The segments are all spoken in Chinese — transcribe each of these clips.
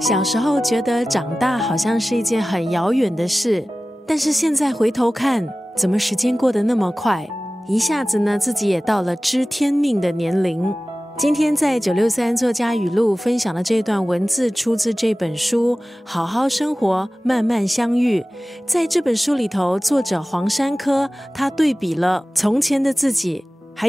小时候觉得长大好像是一件很遥远的事，但是现在回头看，怎么时间过得那么快？一下子呢，自己也到了知天命的年龄。今天在九六三作家语录分享的这段文字，出自这本书《好好生活，慢慢相遇》。在这本书里头，作者黄山科他对比了从前的自己，还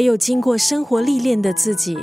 有经过生活历练的自己。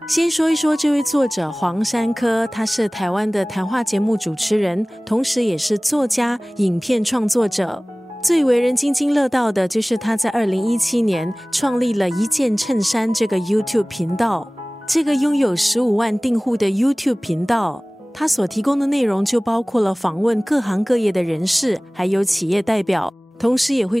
先说一说这位作者黄山科，他是台湾的谈话节目主持人，同时也是作家、影片创作者。最为人津津乐道的就是他在二零一七年创立了一件衬衫这个 YouTube 频道。这个拥有十五万订户的 YouTube 频道，他所提供的内容就包括了访问各行各业的人士，还有企业代表，同时也会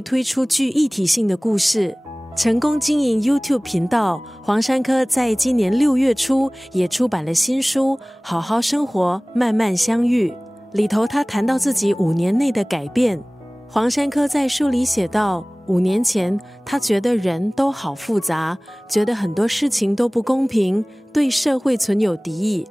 推出具议题性的故事。成功经营 YouTube 频道，黄山科在今年六月初也出版了新书《好好生活，慢慢相遇》。里头他谈到自己五年内的改变。黄山科在书里写道：五年前，他觉得人都好复杂，觉得很多事情都不公平，对社会存有敌意。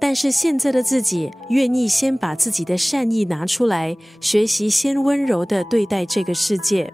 但是现在的自己，愿意先把自己的善意拿出来，学习先温柔的对待这个世界。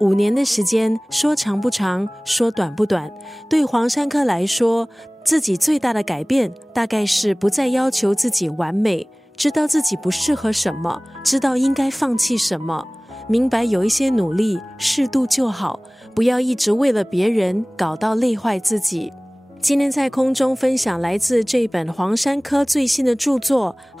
五年的时间，说长不长，说短不短。对黄山科来说，自己最大的改变，大概是不再要求自己完美，知道自己不适合什么，知道应该放弃什么，明白有一些努力适度就好，不要一直为了别人搞到累坏自己。今天在空中分享来自这本黄山科最新的著作《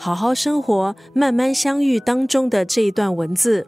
好好生活，慢慢相遇》当中的这一段文字：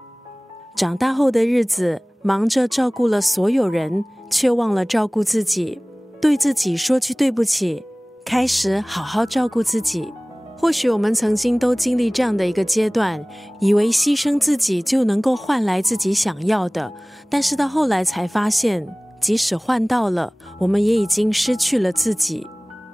长大后的日子。忙着照顾了所有人，却忘了照顾自己。对自己说句对不起，开始好好照顾自己。或许我们曾经都经历这样的一个阶段，以为牺牲自己就能够换来自己想要的，但是到后来才发现，即使换到了，我们也已经失去了自己。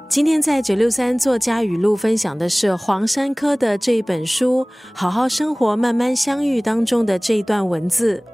今天在九六三作家语录分享的是黄山科的这一本书《好好生活，慢慢相遇》当中的这一段文字。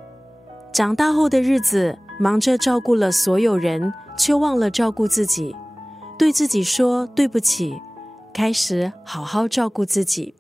长大后的日子，忙着照顾了所有人，却忘了照顾自己。对自己说对不起，开始好好照顾自己。